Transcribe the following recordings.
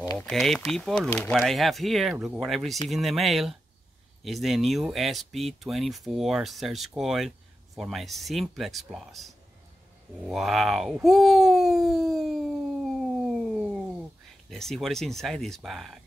Okay, people, look what I have here. Look what I received in the mail. It's the new SP24 search Coil for my Simplex Plus. Wow. Woo! Let's see what is inside this bag.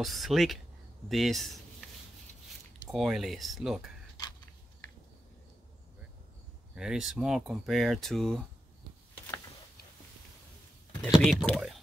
How slick this coil is. Look. Very small compared to the big coil.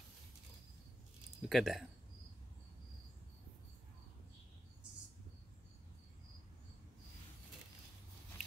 Look at that.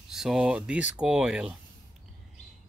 So this coil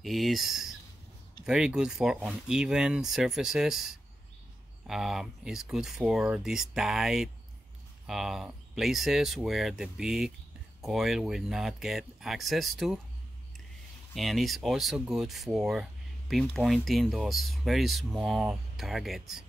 is very good for uneven surfaces um, it's good for these tight uh, places where the big coil will not get access to. And it's also good for pinpointing those very small targets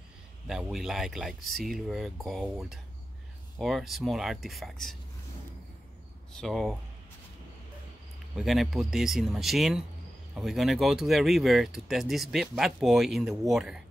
that we like like silver gold or small artifacts. So we're gonna put this in the machine and we're gonna go to the river to test this bad boy in the water.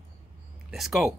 Let's go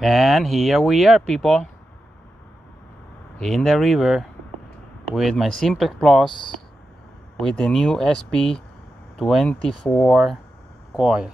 And here we are, people, in the river with my Simplex Plus with the new SP24 coil.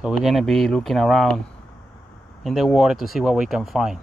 So we're gonna be looking around in the water to see what we can find.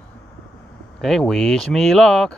Okay, wish me luck.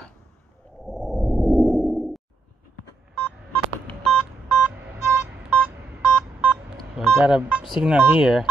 So I got a signal here.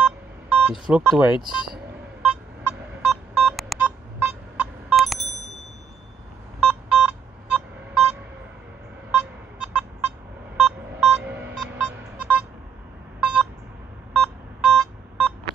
It fluctuates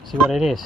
see what it is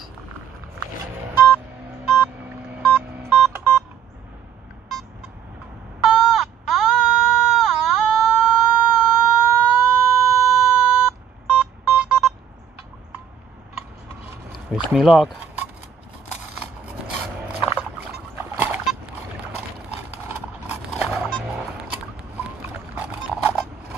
Wish me luck.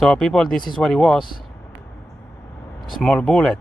So people, this is what it was. Small bullet.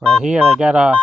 Right here I got a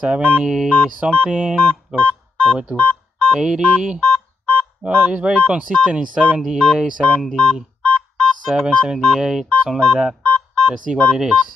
70 something, goes the way to 80. Well, it's very consistent in 78, 77, 78, something like that. Let's see what it is.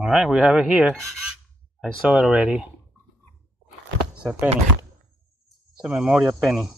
All right, we have it here. I saw it already. It's a penny. It's a memorial penny.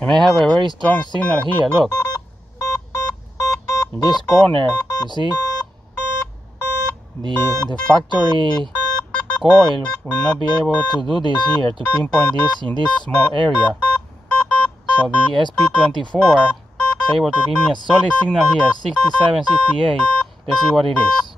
And I have a very strong signal here. Look. In this corner, you see, the the factory coil will not be able to do this here to pinpoint this in this small area. So the SP24 is able to give me a solid signal here, 67, 68. Let's see what it is.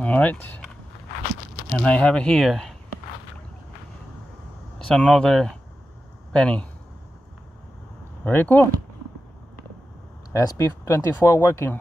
All right. And I have it here. It's another penny. Very cool. SP24 working.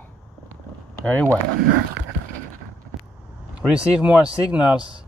Very well. Receive more signals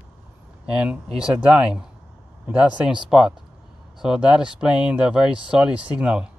and it's a dime in that same spot. So that explains the very solid signal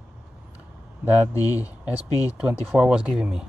that the SP24 was giving me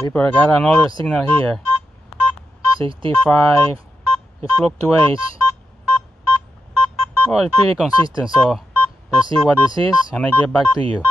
people I got another signal here. 65 it fluctuates well it's pretty consistent so let's see what this is and I get back to you.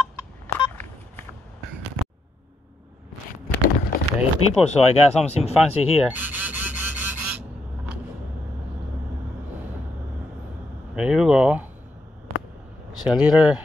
Okay people so I got something fancy here. There you go. It's a little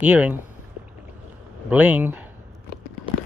earring. Bling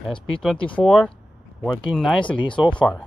SP24 working nicely so far.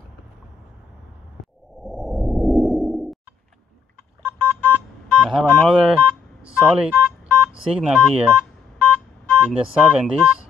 I have another solid signal here in the 70s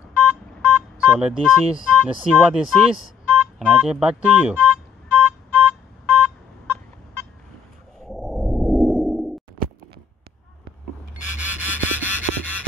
so let this is let's see what this is and I get back to you.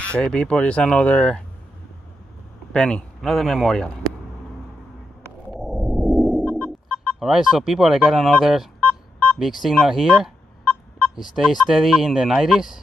Okay people it's another penny another memorial all right so people I got another big signal here. It stays steady in the 90s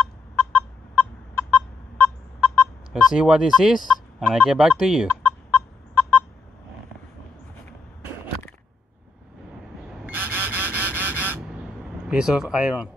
let's see what this is and I get back to you. Piece of iron.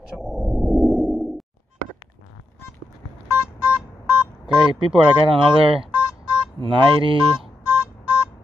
Okay people I got another 90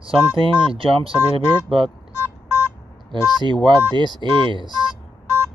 something it jumps a little bit but let's see what this is.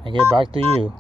I get back to you.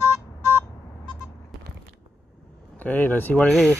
Okay let's see what it is.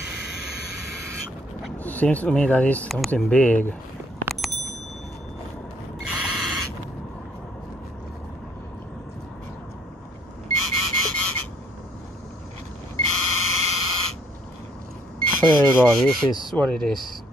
Seems to me that is something big. There you this is what it is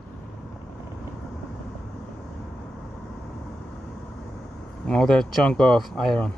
another chunk of iron.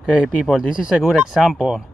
Okay people this is a good example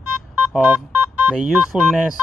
of the usefulness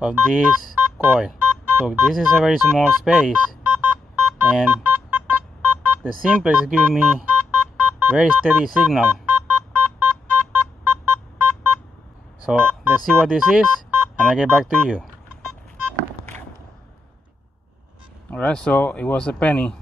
of this coil. So this is a very small space and the simplex is giving me very steady signal. So let's see what this is and I get back to you alright so it was a penny.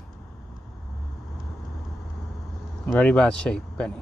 Very bad shape penny.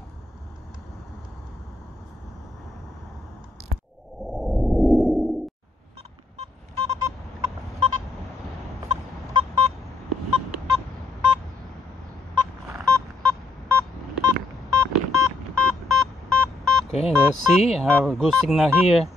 Okay let's see. I have a good signal here.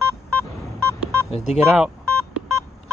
Let's dig it out.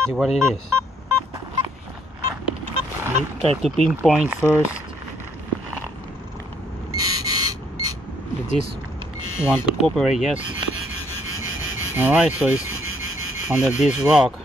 See what it is try to pinpoint first. This want to cooperate? Yes. All right so it's under this rock.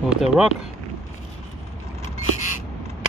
With the rock.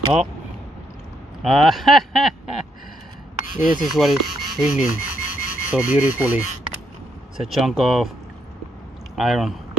Oh. Ah this is what it's ringing so beautifully. It's a chunk of iron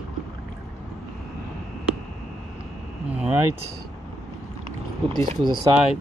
right. Put this to the side.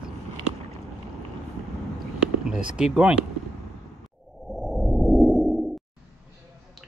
Let's keep going.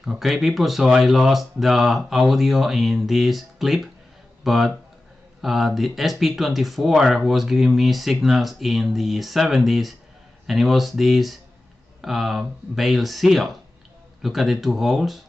Okay people so i lost the audio in this clip but uh, the sp24 was giving me signals in the 70s and it was this uh, bale seal. Look at the two holes.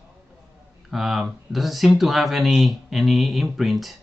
Um, doesn't seem to have any any imprint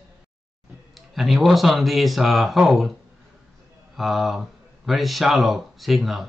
and it was on this uh, hole uh, very shallow signal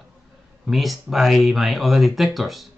missed by my other detectors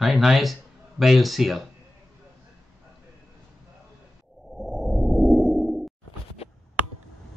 right? Nice bale seal.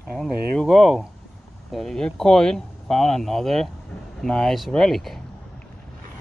And there you go. The coil found another nice relic.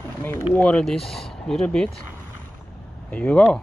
Let me water this a little bit. There you go.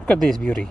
Look at this beauty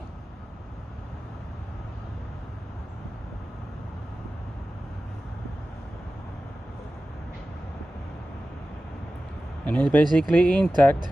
and it's basically intact.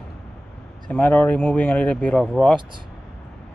It's a matter of removing a little bit of rust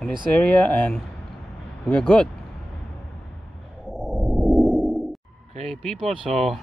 in this area and we're good. Okay people so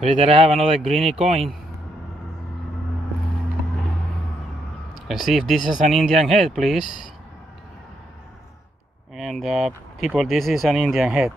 we did have another greeny coin. Let's see if this is an indian head please. And uh, people this is an indian head.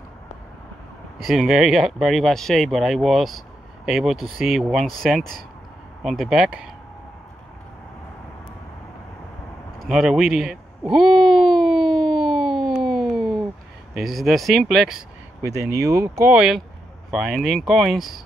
It's in very very bad shape but i was able to see one cent on the back. Not a wheatie. This is the simplex with the new coil finding coins.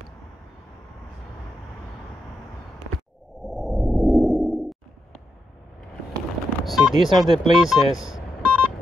See these are the places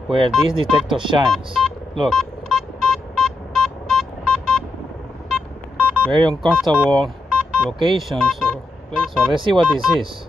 where this detector shines. Look. Very uncomfortable locations so let's see what this is.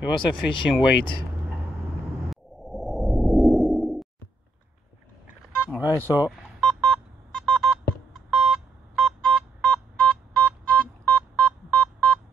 It was a fishing weight. All right so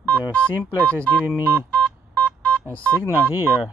the simplex is giving me a signal here.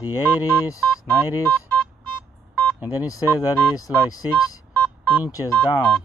The 80s 90s and then it says that it's like six inches down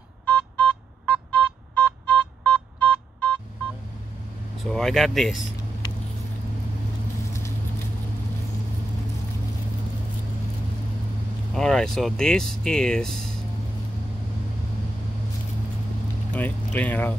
so I got this. All right so this is let me clean it out.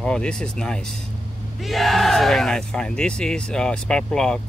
Oh this is nice. Yeah! a very nice. Find this is a spark plug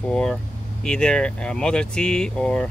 for either a Model T or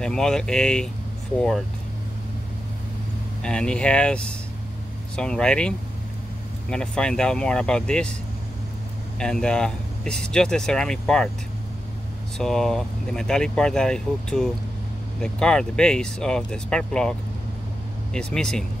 a Model A Ford. And it has some writing I'm gonna find out more about this. And uh, this is just the ceramic part. So the metallic part that I hooked to the car the base of the spark plug is missing.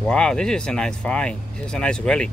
Wow this is a nice find. This is a nice relic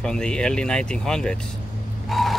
from the early 1900s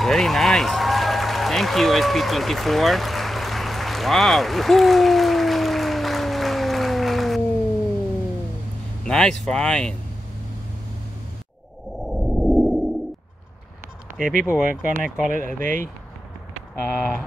very nice. Thank you SP24 wow nice find okay people we're gonna call it a day. Uh,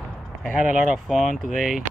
I had a lot of fun today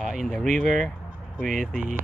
uh, in the river with the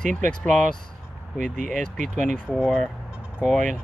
Simplex Plus with the SP24 coil.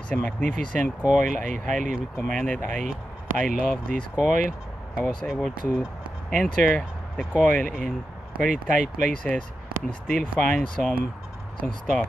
It's a magnificent coil. I highly recommend it. I I love this coil. I was able to enter the coil in very tight places and still find some some stuff.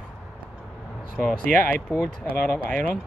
So, so yeah I pulled a lot of iron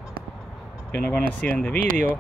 you're not gonna see it in the video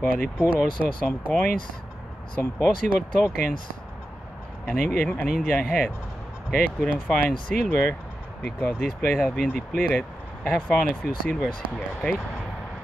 but it pulled also some coins some possible tokens and an Indian head. Okay couldn't find silver because this place has been depleted. I have found a few silvers here okay?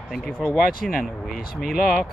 Thank you for watching and wish me luck.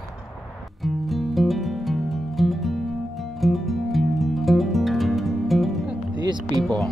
These people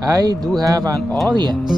I do have an audience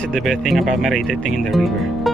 this is the best thing about meditating in the river